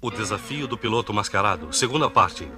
O desafio do piloto mascarado, segunda parte.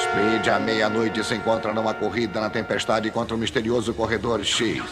Speed, à meia-noite, se encontra numa corrida na tempestade contra o misterioso corredor X.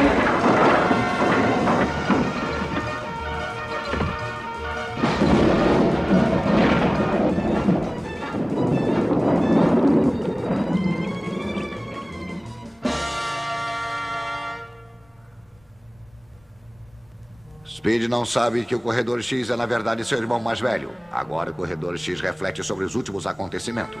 Speed não sabe que o Corredor X é, na verdade, seu irmão mais velho. Agora, o Corredor X reflete sobre os últimos acontecimentos.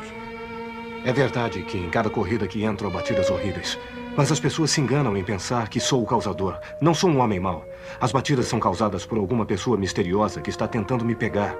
É verdade que em cada corrida que entro há batidas horríveis. Mas as pessoas se enganam em pensar que sou o causador. Não sou um homem mau. As batidas são causadas por alguma pessoa misteriosa que está tentando me pegar.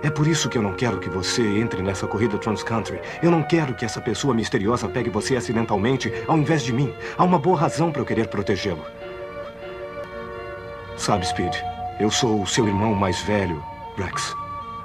É por isso que eu não quero que você entre nessa corrida transcountry. Eu não quero que essa pessoa misteriosa pegue você acidentalmente ao invés de mim. Há uma boa razão para eu querer protegê-lo. Sabe, Speed, eu sou o seu irmão mais velho, Rex.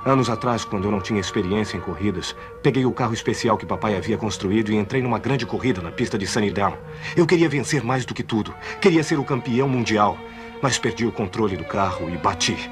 Anos atrás, quando eu não tinha experiência em corridas, peguei o carro especial que papai havia construído e entrei numa grande corrida na pista de Sunnydale. Eu queria vencer mais do que tudo. Queria ser o campeão mundial. Mas perdi o controle do carro e bati.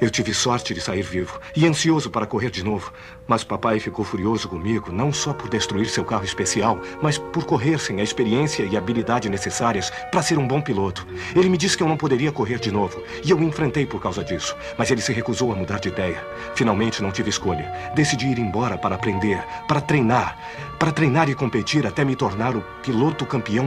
Eu tive sorte de sair vivo e ansioso para correr de novo. Mas papai ficou furioso comigo, não só por destruir seu carro especial, mas por correr sem a experiência e habilidade necessárias para ser um bom piloto. Ele me disse que eu não poderia correr de novo e eu o enfrentei por causa disso. Mas ele se recusou a mudar de ideia. Finalmente não tive escolha. Decidi ir embora para aprender, para treinar, para treinar e competir até me tornar o piloto campeão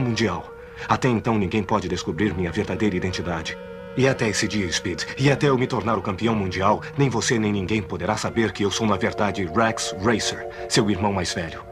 mundial. Até então ninguém pode descobrir minha verdadeira identidade. E até esse dia, Speed, e até eu me tornar o campeão mundial, nem você nem ninguém poderá saber que eu sou, na verdade, Rex Racer, seu irmão mais velho.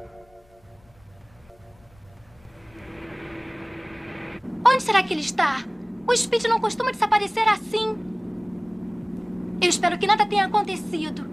Onde será que ele está? O Speed não costuma desaparecer assim. Eu espero que nada tenha acontecido.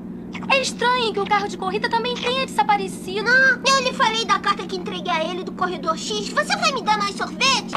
É estranho que o carro de corrida também tenha desaparecido. Ah, eu lhe falei da carta que entreguei a ele do corredor X. Você vai me dar mais sorvete?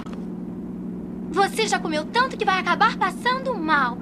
Você já comeu tanto que vai acabar passando mal.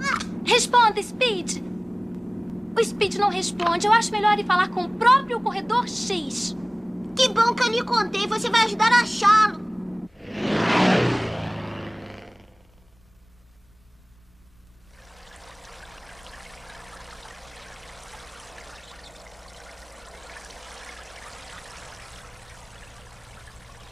Responda, Speed. O Speed não responde. Eu acho melhor ir falar com o próprio corredor X. Que bom que eu lhe contei. Você vai ajudar a achá-lo.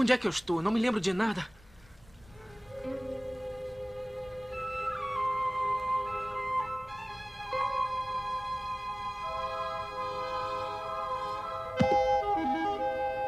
Onde é que eu estou? Não me lembro de nada.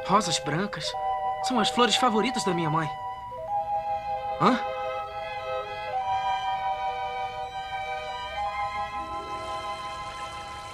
Rosas brancas são as flores favoritas da minha mãe. Hã?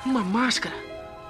Uma máscara.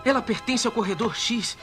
Ela pertence ao corredor X.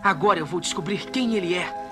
Agora eu vou descobrir quem ele é.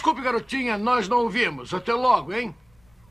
Desculpe, garotinha, nós não o vimos. Até logo, hein?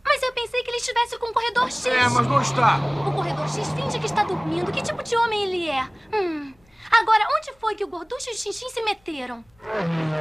Mas eu pensei que ele estivesse com o corredor X. É, mas não está. O corredor X finge que está dormindo. Que tipo de homem ele é? Hum. Agora, onde foi que o gorducho e o xinxim se meteram?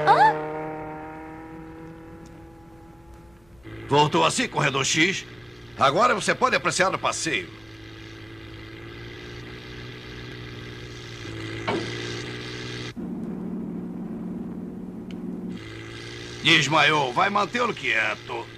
Hã? Voltou assim, Corredor X? Agora você pode apreciar o passeio. Desmaiou. Vai mantê-lo quieto.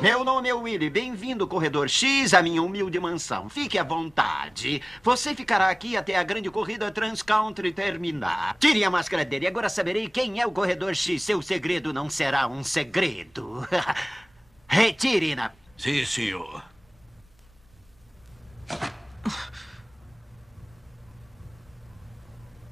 Meu nome é Willy. Bem-vindo, Corredor X, à minha humilde mansão. Fique à vontade. Você ficará aqui até a grande corrida Transcountry terminar. Tire a máscara dele. Agora saberei quem é o Corredor X. Seu segredo não será um segredo. Retire-na. Sim, senhor.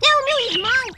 É o meu irmão!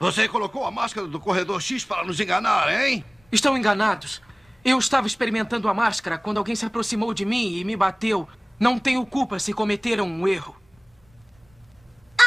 Você colocou a máscara do corredor X para nos enganar, hein? Estão enganados. Eu estava experimentando a máscara quando alguém se aproximou de mim e me bateu. Não tenho culpa se cometeram um erro.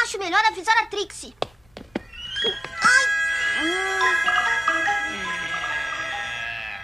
Acho melhor avisar a Trixie.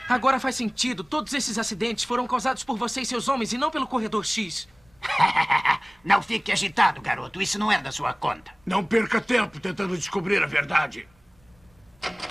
Agora faz sentido. Todos esses acidentes foram causados por você e seus homens e não pelo Corredor X. Não fique agitado, garoto. Isso não é da sua conta. Não perca tempo tentando descobrir a verdade.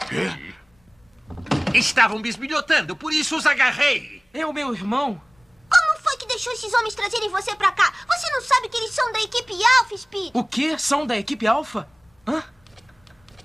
Quê? Estavam bisbilhotando, por isso os agarrei. É o meu irmão. Como foi que deixou esses homens trazerem você pra cá? Você não sabe que eles são da equipe Alpha, Speed? O quê? São da equipe Alpha? Hã?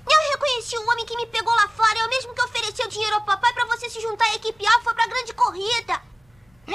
Eu reconheci o homem que me pegou lá fora. É o mesmo que ofereceu dinheiro ao papai pra você se juntar à equipe Alpha pra grande corrida.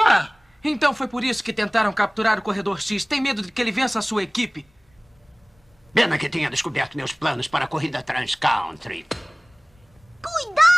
Ah, então foi por isso que tentaram capturar o Corredor X. Tem medo de que ele vença a sua equipe? Pena que tenha descoberto meus planos para a corrida Trans Country. Cuidado!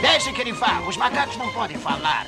Deixe que ele vá. Os macacos não podem falar.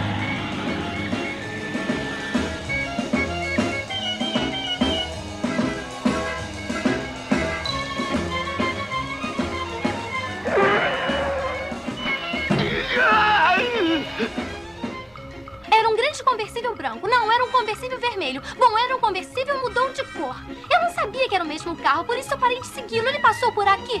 Conversível vermelho. Bom, era um conversível mudou de cor. Eu não sabia que era o mesmo carro, por isso eu parei de segui-lo. Ele passou por aqui.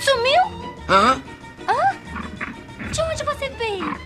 Sumiu? Hã? Hã? De onde você veio?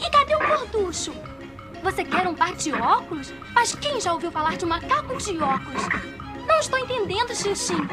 E cadê o gorducho? Você quer um par de óculos? Mas quem já ouviu falar de um macaco de óculos? Não estou entendendo, Xinxin.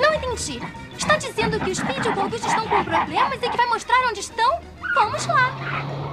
Não entendi. Está dizendo que o Speed e o Gorducho estão com problemas e que vai mostrar onde estão? Vamos lá.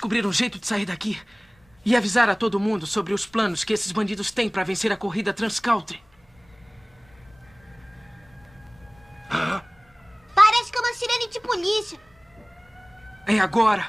Descobrir um jeito de sair daqui. E avisar a todo mundo sobre os planos que esses bandidos têm para vencer a corrida Transcountry. Parece que é uma sirene de polícia. É agora.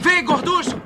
Vem, gorducho!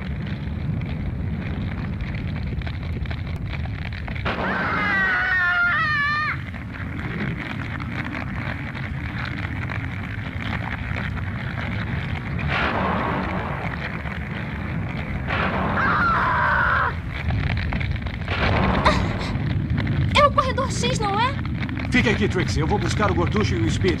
Fique aqui, Trixie. Eu vou buscar o Gorducho e o Speed.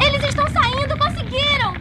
Eles estão saindo, conseguiram!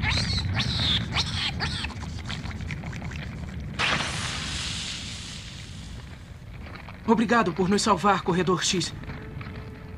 Obrigado por nos salvar, Corredor X.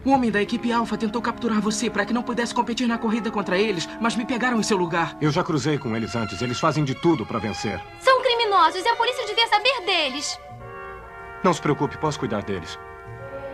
O homem da equipe Alpha tentou capturar você para que não pudesse competir na corrida contra eles, mas me pegaram em seu lugar. Eu já cruzei com eles antes. Eles fazem de tudo para vencer. São criminosos e a polícia devia saber deles. Não se preocupe, posso cuidar deles.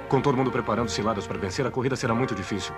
Com todo mundo preparando ciladas para vencer, a corrida será muito difícil.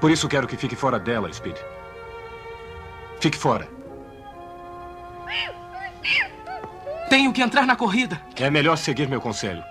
Por isso quero que fique fora dela, Speed. Fique fora. Tenho que entrar na corrida. É melhor seguir meu conselho.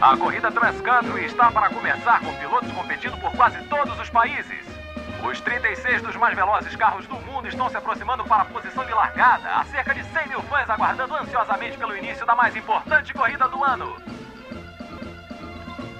A corrida Trans está para começar com pilotos competindo por quase todos os países. Os 36 dos mais velozes carros do mundo estão se aproximando para a posição de largada. Há cerca de 100 mil fãs aguardando ansiosamente pelo início da mais importante corrida do ano.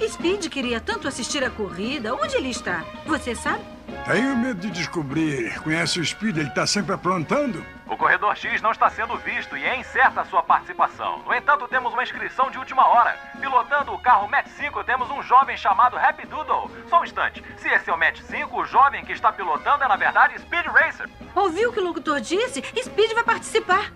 Speed queria tanto assistir a corrida. Onde ele está? Você sabe? Tenho medo de descobrir. Conhece o Speed? Ele está sempre aprontando. O corredor X não está sendo visto e é incerta a sua participação. No entanto, temos uma inscrição de última hora. Pilotando o carro Match 5, temos um jovem chamado Happy Doodle. Só um instante. Se esse é o Match 5, o jovem que está pilotando é, na verdade, Speed Racer. Ouviu o que o locutor disse? Speed vai participar.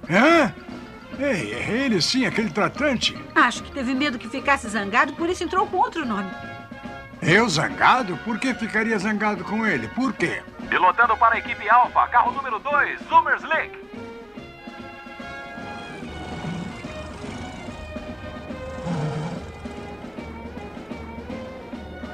Hã? Ei, é ele sim, aquele tratante. Acho que teve medo que ficasse zangado, por isso entrou com outro nome. Eu zangado? Por que ficaria zangado com ele? Por quê? Pilotando para a equipe Alpha, carro número 2, Zoomer Slick.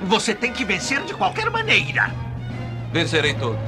Você tem que vencer de qualquer maneira. Vencerei todos.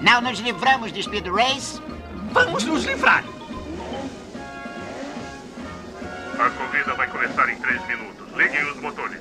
Não nos livramos de Speed Race? Vamos nos livrar. A corrida vai começar em três minutos. Liguem os motores.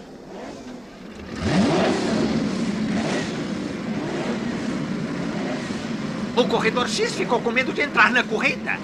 O corredor X ficou com medo de entrar na corrida.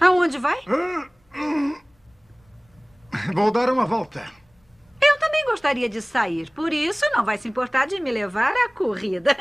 Aonde vai? Vou dar uma volta. Eu também gostaria de sair, por isso não vai se importar de me levar à corrida.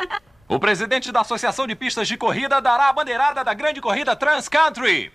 O presidente da Associação de Pistas de Corrida dará a bandeirada da grande corrida Trans Country.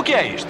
O que é isto?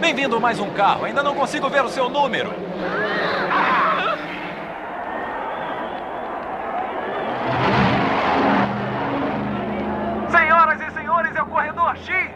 Bem-vindo mais um carro. Ainda não consigo ver o seu número. Senhoras e senhores, é o corredor X.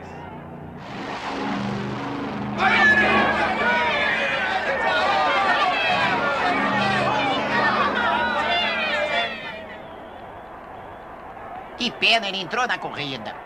Que pena, ele entrou na corrida.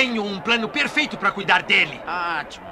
Tenho um plano perfeito para cuidar dele. Ótimo.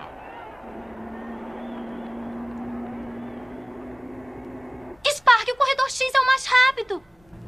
Spark, o corredor X é o mais rápido.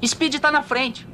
Speed está na frente.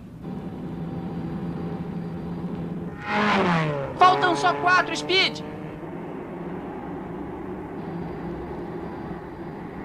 Faltam só quatro, Speed.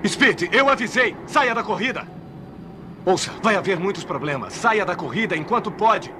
Speed, eu avisei. Saia da corrida. Ouça, vai haver muitos problemas. Saia da corrida enquanto pode.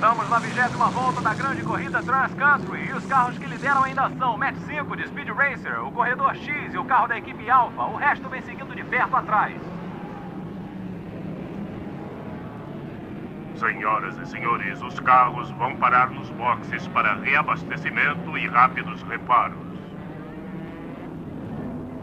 Estamos na vigésima volta da grande corrida Trans Country e os carros que lideram ainda são o Match 5 de Speed Racer, o Corredor X e o carro da equipe Alpha. O resto vem seguindo de perto atrás. Senhoras e senhores, os carros vão parar nos boxes para reabastecimento e rápidos reparos.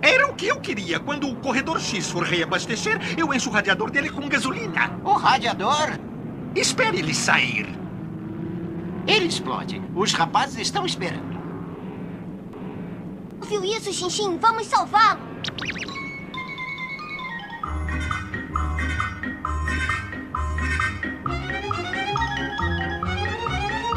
Era o que eu queria. Quando o corredor X for reabastecer, eu encho o radiador dele com gasolina. O radiador? Espere ele sair. Ele explode. Os rapazes estão esperando. Viu isso, Xinxin? Vamos salvá-lo.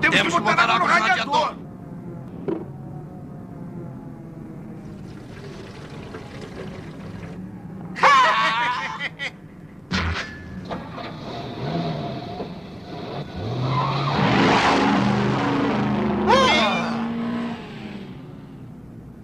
Temos, que botar água no radiador.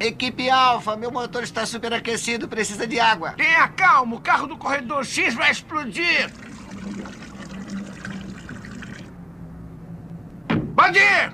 Equipe Alfa, meu motor está superaquecido, precisa de água. Tenha calma, o carro do corredor X vai explodir. Pode ir!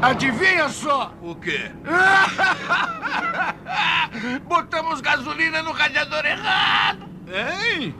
Adivinha só? O quê? Botamos gasolina no radiador errado! Hein?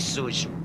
Sujo.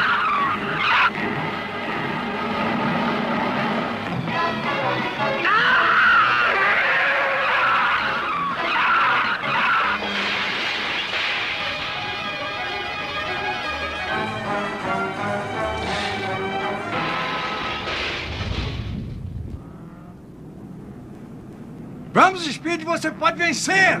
Você pode vencer!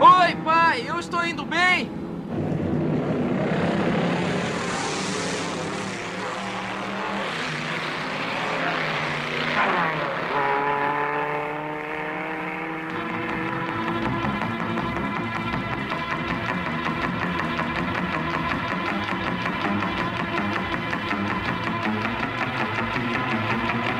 Oi, pai, eu estou indo bem.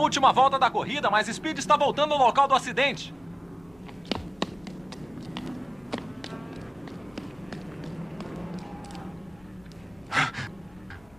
Última volta da corrida, mas Speed está voltando ao local do acidente.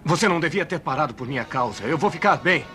Você não devia ter parado por minha causa. Eu vou ficar bem.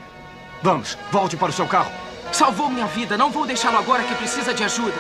Vamos, volte para o seu carro. Salvou minha vida. Não vou deixá-lo agora que precisa de ajuda.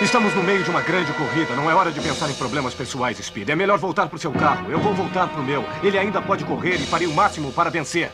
Estamos no meio de uma grande corrida. Não é hora de pensar em problemas pessoais, Speed. É melhor voltar para o seu carro. Eu vou voltar para o meu. Ele ainda pode correr e farei o máximo para vencer.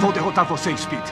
Vou derrotar você, Speed.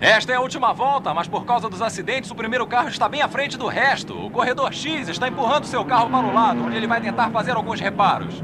Esta é a última volta, mas por causa dos acidentes, o primeiro carro está bem à frente do resto. O corredor X está empurrando seu carro para o lado, onde ele vai tentar fazer alguns reparos.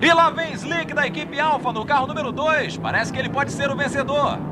E lá vem Slick da equipe Alpha no carro número 2. Parece que ele pode ser o vencedor.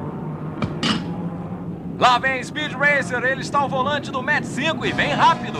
Lá vem Speed Racer, ele está ao volante do Match 5 e vem rápido.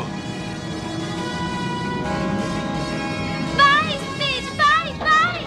Vai, Speed, vai, vai!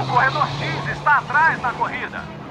O corredor X está atrás na corrida.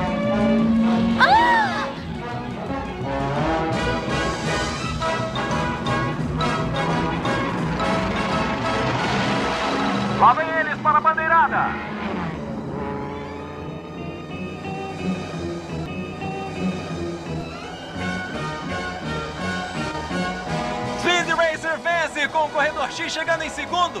Com o corredor X chegando em segundo.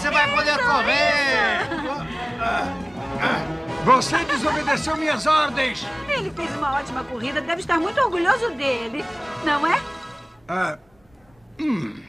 Você vai poder correr! Você desobedeceu minhas ordens! Ele fez uma ótima corrida, deve estar muito orgulhoso dele, não é? Ah, hum.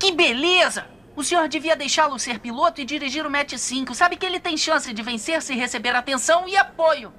Que beleza! O senhor devia deixá-lo ser piloto e dirigir o Match 5. Sabe que ele tem chance de vencer se receber atenção e apoio.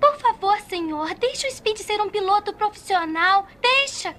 Por favor, senhor, deixe o Speed ser um piloto profissional. Deixa.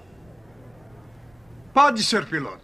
Pode ser piloto.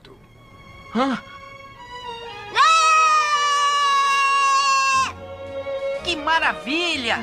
Hã? Que maravilha!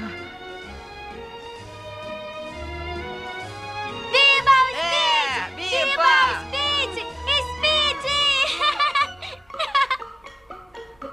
Viva o Speed! É, viva! viva! o Speed! Speed!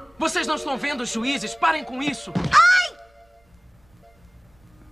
Vocês não estão vendo os juízes? Parem com isso! Ai!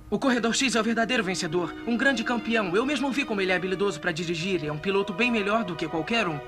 O Corredor X é o verdadeiro vencedor. Um grande campeão. Eu mesmo vi como ele é habilidoso para dirigir. Ele é um piloto bem melhor do que qualquer um.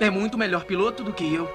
É muito melhor piloto do que eu.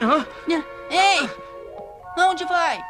Hã? Ei! Onde vai?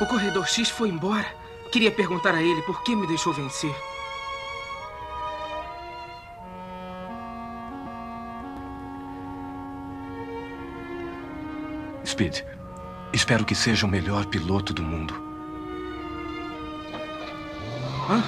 O Corredor X foi embora. Queria perguntar a ele por que me deixou vencer. Speed, espero que seja o melhor piloto do mundo. Hã?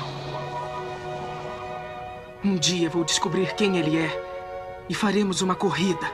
Um dia vou descobrir quem ele é e faremos uma corrida.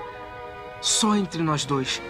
Só entre nós dois.